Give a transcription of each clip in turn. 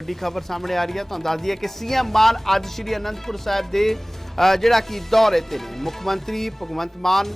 ਵੱਡੀ ਖਬਰ ਸਾਹਮਣੇ ਆ ਰਹੀ ਹੈ। ਤੁਹਾਨੂੰ ਦੱਸ ਦਈਏ ਕਿ ਸੀਐਮ ਮਾਨ ਅੱਜ ਸ਼੍ਰੀ ਅਨੰਦਪੁਰ ਸਾਹਿਬ ਦੇ ਜਿਹੜਾ ਕਿ ਦੌਰੇ ਤੇ ਨੇ। ਮੁੱਖ ਮੰਤਰੀ ਭਗਵੰਤ ਮਾਨ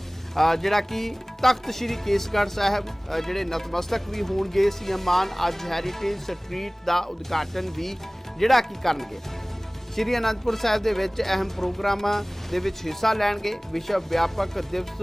ਜਿਹੜਾ ਕਿ ਤਖਤ ਸ਼੍ਰੀ ਕੇਸਗੜ੍ਹ ਸਾਹਿਬ ਜਿਹੜੇ ਨਤਮਸਤਕ ਵੀ ਹੋਣਗੇ। ਸੀਐਮ ਮਾਨ ਅੱਜ ਹੈਰੀਟੇਜ ਸਟਰੀਟ ਦਾ ਉਦਘਾਟਨ ਵੀ ਜਿਹੜਾ ਕਿ ਕਰਨਗੇ। ਸ਼੍ਰੀ ਅਨੰਦਪੁਰ ਸਾਹਿਬ ਦੇ ਵਿੱਚ ਅਹਿਮ ਪ੍ਰੋਗਰਾਮਾਂ ਦੇ ਵਿੱਚ ਹਿੱਸਾ ਲੈਣਗੇ। ਵਿਸ਼ਵ ਵਿਆਪਕ ਦਿਵਸ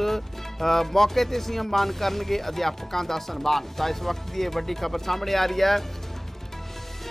ਮੌਕੇ ਤੇ ਸੀਐਮ ਮਾਨ ਕਰਨਗੇ ਅਧਿਆਪਕਾਂ ਦਾ ਸਨਮਾਨ। ਤਾਂ ਇਸ ਵਕਤ ਦੀ ਇਹ ਵੱਡੀ ਖਬਰ ਸਾਹਮਣੇ ਆ ਰਹੀ ਹੈ।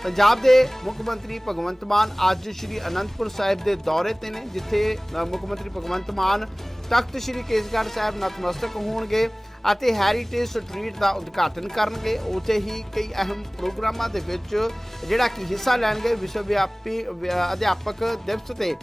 ਪੰਜਾਬ ਦੇ ਮੁੱਖ ਮੰਤਰੀ ਭਗਵੰਤ ਮਾਨ ਅੱਜ ਸ਼੍ਰੀ ਅਨੰਦਪੁਰ ਸਾਹਿਬ ਦੇ ਦੌਰੇ ਤੇ ਨੇ ਜਿੱਥੇ ਮੁੱਖ ਮੰਤਰੀ ਭਗਵੰਤ ਮਾਨ ਤਖਤ ਸ਼੍ਰੀ ਕੇਸਗੜ੍ਹ ਸਾਹਿਬ ਨਤਮਸਤਕ ਹੋਣਗੇ ਅਤੇ ਹੈਰੀਟੇਜ ਸਟਰੀਟ ਦਾ ਉਦਘਾਟਨ ਕਰਨਗੇ। ਉੱਥੇ ਹੀ ਕਈ ਅਹਿਮ ਪ੍ਰੋਗਰਾਮਾਂ ਦੇ ਵਿੱਚ ਜਿਹੜਾ ਕਿ ਹਿੱਸਾ ਲੈਣਗੇ ਵਿਸ਼ਵ ਵਿਆਪੀ ਅਧਿਆਪਕ ਦਿਵਸ ਤੇ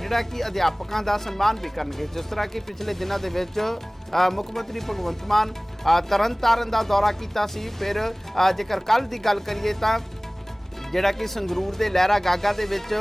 ਜਿਹੜਾ ਕਿ ਅਧਿਆਪਕਾਂ ਦਾ ਸਨਮਾਨ ਵੀ ਕਰਨਗੇ। ਜਿਸ ਤਰ੍ਹਾਂ ਕਿ ਪਿਛਲੇ ਦਿਨਾਂ ਦੇ ਵਿੱਚ ਮੁੱਖ ਮੰਤਰੀ ਭਗਵੰਤ ਮਾਨ ਅ, ਤਰਨਤਾਰਨ ਦਾ ਦੌਰਾ ਕੀਤਾ ਸੀ। ਫਿਰ ਜੇਕਰ ਕੱਲ ਦੀ ਗੱਲ ਕਰੀਏ ਤਾਂ ਜਿਹੜਾ ਕਿ ਸੰਗਰੂਰ ਦੇ ਲਹਿਰਾ ਗਾਗਾ ਦੇ ਵਿੱਚ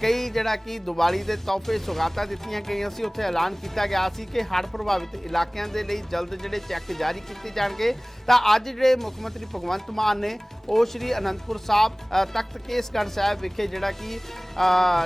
ਕਈ ਜਿਹੜਾ ਕਿ ਦੀਵਾਲੀ ਦੇ ਤੋਹਫੇ ਸੁਗਾਤਾਂ ਦਿੱਤੀਆਂ ਗਈਆਂ ਸੀ, ਉੱਥੇ ਐਲਾਨ ਕੀਤਾ ਗਿਆ ਸੀ ਕਿ ਹੜ੍ਹ ਪ੍ਰਭਾਵਿਤ ਇਲਾਕਿਆਂ ਦੇ ਲਈ ਜਲਦ ਜਿਹੜੇ ਚੈੱਕ ਜਾਰੀ ਕੀਤੇ ਜਾਣਗੇ। ਤਾਂ ਅੱਜ ਜਿਹੜੇ ਮੁੱਖ ਮੰਤਰੀ ਭਗਵੰਤ ਮਾਨ ਨੇ ਉਹ ਸ਼੍ਰੀ ਅਨੰਦਪੁਰ ਸਾਹਿਬ ਤਖਤ ਕੇਸਗੜ੍ਹ ਸਾਹਿਬ ਵਿਖੇ ਜਿਹੜਾ ਕਿ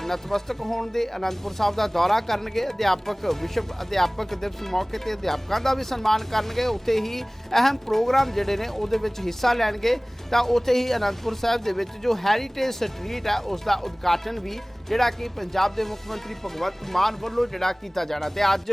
ਨਤਮਸਤਕ ਹੋਣ ਦੇ ਅਨੰਦਪੁਰ ਸਾਹਿਬ ਦਾ ਦੌਰਾ ਕਰਨਗੇ। ਅਧਿਆਪਕ, ਵਿਸ਼ਵ ਅਧਿਆਪਕ ਦਿਵਸ ਮੌਕੇ ਤੇ ਅਧਿਆਪਕਾਂ ਦਾ ਵੀ ਸਨਮਾਨ ਕਰਨਗੇ। ਉੱਥੇ ਹੀ ਅਹਿਮ ਪ੍ਰੋਗਰਾਮ ਜਿਹੜੇ ਨੇ, ਉਹਦੇ ਵਿੱਚ ਹਿੱਸਾ ਲੈਣਗੇ। ਤਾਂ ਉੱਥੇ ਹੀ ਅਨੰਦਪੁਰ ਸਾਹਿਬ ਦੇ ਵਿੱਚ ਜੋ ਹੈਰੀਟੇਜ ਸਟਰੀਟ ਹੈ ਉਸ ਦਾ ਉਦਘਾਟਨ ਵੀ ਜਿਹੜਾ ਕਿ ਪੰਜਾਬ ਦੇ ਮੁੱਖ ਮੰਤਰੀ ਭਗਵੰਤ ਮਾਨ ਵੱਲੋਂ ਜਿਹੜਾ ਕੀਤਾ ਜਾਣਾ। ਤੇ ਅੱਜ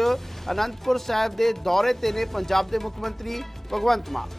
ਅਨੰਦਪੁਰ ਸਾਹਿਬ ਦੇ ਦੌਰੇ ਤੇ ਨੇ ਪੰਜਾਬ ਦੇ ਮੁੱਖ ਮੰਤਰੀ ਭਗਵੰਤ ਮਾਨ।